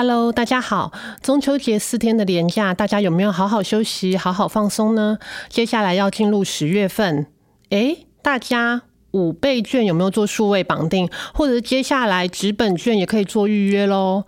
Hello，大家好！中秋节四天的连假，大家有没有好好休息、好好放松呢？接下来要进入十月份，诶，大家五倍券有没有做数位绑定？或者接下来纸本券也可以做预约喽？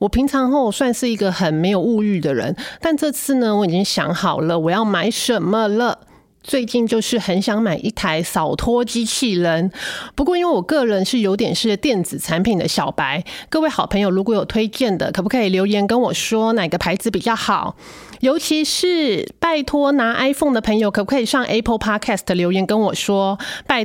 我平常后算是一个很没有物欲的人，但这次呢，我已经想好了我要买什么了。最近就是很想买一台扫拖机器人，不过因为我个人是有点是电子产品的小白，各位好朋友如果有推荐的，可不可以留言跟我说哪个牌子比较好？尤其是拜托拿 iPhone 的朋友，可不可以上 Apple Podcast 留言跟我说？拜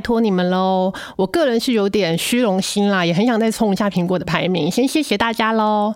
托你们喽！我个人是有点虚荣心啦，也很想再冲一下苹果的排名。先谢谢大家喽！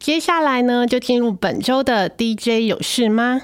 接下来呢，就进入本周的 DJ 有事吗？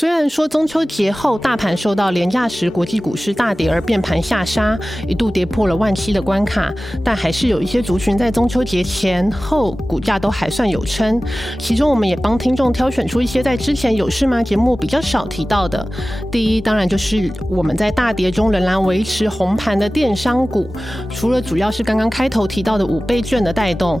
说中秋节后大盘受到廉价时国际股市大跌而变盘下杀，一度跌破了万七的关卡，但还是有一些族群在中秋节前后股价都还算有撑。其中我们也帮听众挑选出一些在之前有事吗节目比较少提到的。第一，当然就是我们在大跌中仍然维持红盘的电商股。除了主要是刚刚开头提到的五倍券的带动，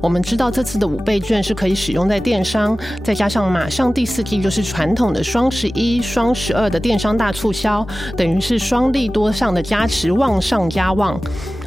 我们知道这次的五倍券是可以使用在电商，再加上马上第四季就是传统的双。十一双十二的电商大促销，等于是双利多上的加持，旺上加旺。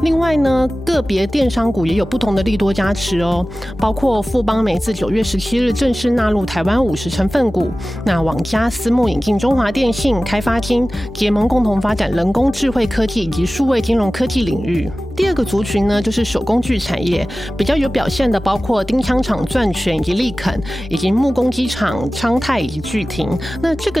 另外呢，个别电商股也有不同的利多加持哦，包括富邦美自九月十七日正式纳入台湾五十成分股，那网家私募引进中华电信、开发金，结盟共同发展人工智慧科技以及数位金融科技领域。第二个族群呢，就是手工具产业，比较有表现的包括钉枪厂钻泉以及利肯，以及木工机厂昌泰以及巨庭。那这个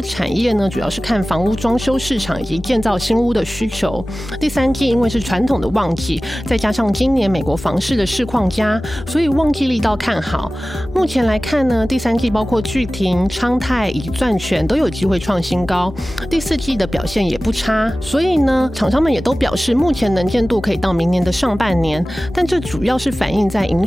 产业呢，主要是看房屋装修市场以及建造新屋的需求。第三季因为是传统的旺季，再加上今年美国房市的市况佳，所以旺季力道看好。目前来看呢，第三季包括巨庭、昌泰以及钻泉都有机会创新高。第四季的表现也不差，所以呢，厂商们也都表示目前能见度可以到明。年的上半年，但这主要是反映在营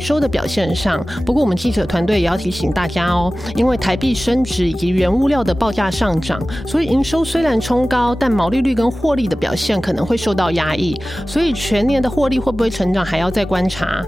收的表现上。不过，我们记者团队也要提醒大家哦，因为台币升值以及原物料的报价上涨，所以营收虽然冲高，但毛利率跟获利的表现可能会受到压抑。所以全年的获利会不会成长，还要再观察。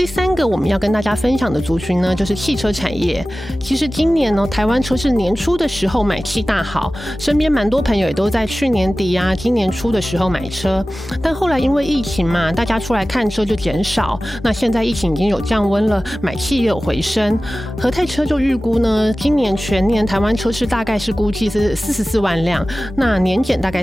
第三个我们要跟大家分享的族群呢，就是汽车产业。其实今年呢，台湾车市年初的时候买气大好，身边蛮多朋友也都在去年底啊、今年初的时候买车。但后来因为疫情嘛，大家出来看车就减少。那现在疫情已经有降温了，买气也有回升。和泰车就预估呢，今年全年台湾车市大概是估计是四十四万辆，那年减大概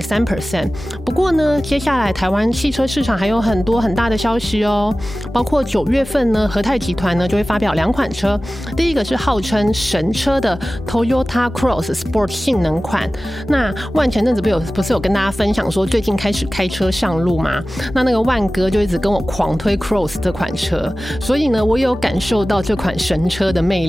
三 percent。不过呢，接下来台湾汽车市场还有很多很大的消息哦，包括九月。份呢，和泰集团呢就会发表两款车，第一个是号称神车的 Toyota Cross Sport 性能款。那万前阵子不有不是有跟大家分享说最近开始开车上路吗？那那个万哥就一直跟我狂推 Cross 这款车，所以呢，我有感受到这款神车的魅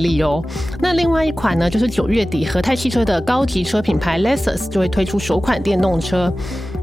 力哦。那另外一款呢，就是九月底和泰汽车的高级车品牌 Lexus 就会推出首款电动车。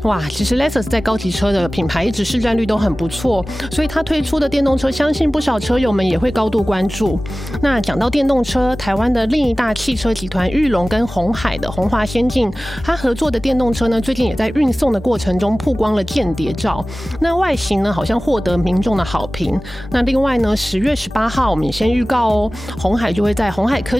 哇，其实 Lexus 在高级车的品牌一直市占率都很不错，所以它推出的电动车，相信。不少车友们也会高度关注。那讲到电动车，台湾的另一大汽车集团玉龙跟红海的红华先进，它合作的电动车呢，最近也在运送的过程中曝光了间谍照。那外形呢，好像获得民众的好评。那另外呢，十月十八号，我们也先预告哦，红海就会在红海科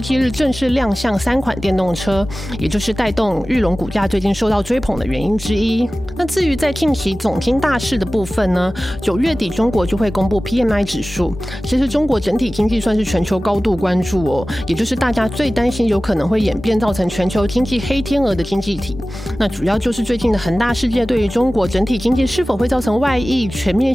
技日正式亮相三款电动车，也就是带动玉龙股价最近受到追捧的原因之一。那至于在近期总经大事的部分呢，九月底中国就会公布 PMI 指数。其实中国整体经济算是全球高度关注哦，也就是大家最担心有可能会演变造成全球经济黑天鹅的经济体。那主要就是最近的恒大事件对于中国整体经济是否会造成外溢全面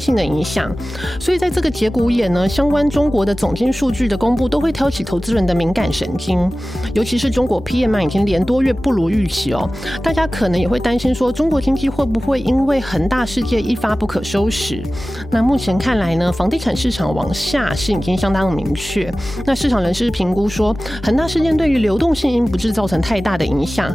性的影响。所以在这个节骨眼呢，相关中国的总经数据的公布都会挑起投资人的敏感神经，尤其是中国 PMI 已经连多月不如预期哦，大家可能也会担心说中国经济会不会因为恒大事件一发不可收拾。那目前看来呢，房地产市场。往下是已经相当明确。那市场人士评估说，恒大事件对于流动性应不致造成太大的影响，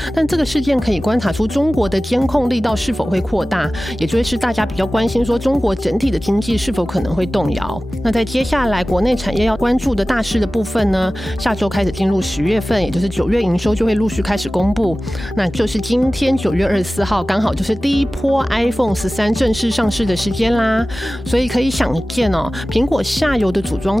但这个事件可以观察出中国的监控力道是否会扩大，也就是大家比较关心说中国整体的经济是否可能会动摇。那在接下来国内产业要关注的大事的部分呢，下周开始进入十月份，也就是九月营收就会陆续开始公布。那就是今天九月二十四号，刚好就是是第一波 iPhone 十三正式上市的时间啦。所以可以想见哦，苹果下游的组装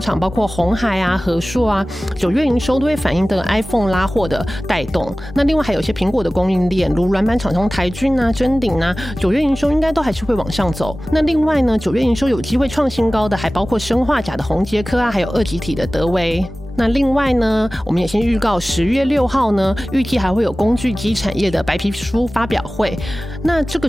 厂，包括红海啊、和硕啊，九月营收都会反映的 iPhone 拉货的带动。那另外还有一些苹果的供应链，如软板厂商台军啊、臻鼎啊，九月营收应该都还是会往上走。那另外呢，九月营收有机会创新高的，还包括生化甲的宏杰科啊，还有二级体的德威。那另外呢，我们也先预告十月六号呢，预计还会有工具机产业的白皮书发表会。那这个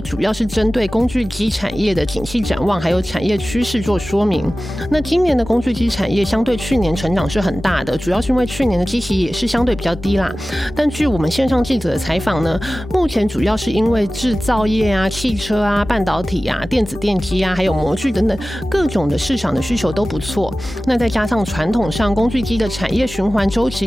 主要是针对工具机产业的景气展望，还有产业趋势做说明。那今年的工具机产业相对去年成长是很大的，主要是因为去年的机器也是相对比较低啦。但据我们线上记者的采访呢，目前主要是因为制造业啊、汽车啊、半导体啊、电子电机啊，还有模具等等各种的市场的需求都不错。那再加上传统上工具机的产产业循环周期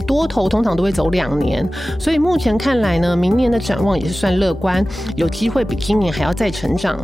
多头通常都会走两年，所以目前看来呢，明年的展望也是算乐观，有机会比今年还要再成长。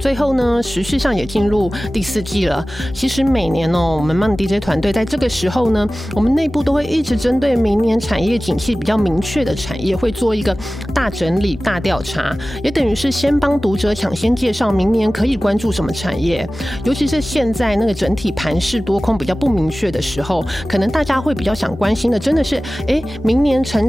最后呢，时序上也进入第四季了。其实每年哦，我们 m DJ 团队在这个时候呢，我们内部都会一直针对明年产业景气比较明确的产业，会做一个大整理、大调查，也等于是先帮读者抢先介绍明年可以关注什么产业。尤其是现在那个整体盘势多空比较不明确的时候，可能大家会比较想关心的，真的是哎，明年成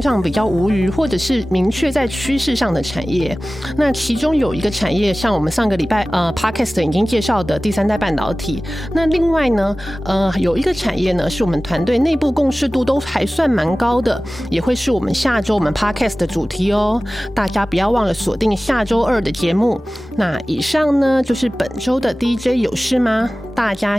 长比较无余，或者是明确在趋势上的产业。那其中有一个产业，像我们上个礼。拜呃，Podcast 已经介绍的第三代半导体。那另外呢，呃，有一个产业呢，是我们团队内部共识度都还算蛮高的，也会是我们下周我们 Podcast 的主题哦。大家不要忘了锁定下周二的节目。那以上呢，就是本周的 DJ 有事吗？大家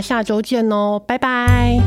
下周见哦，拜拜。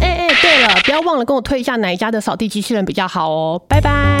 哎哎，对了，不要忘了跟我推一下哪一家的扫地机器人比较好哦，拜拜。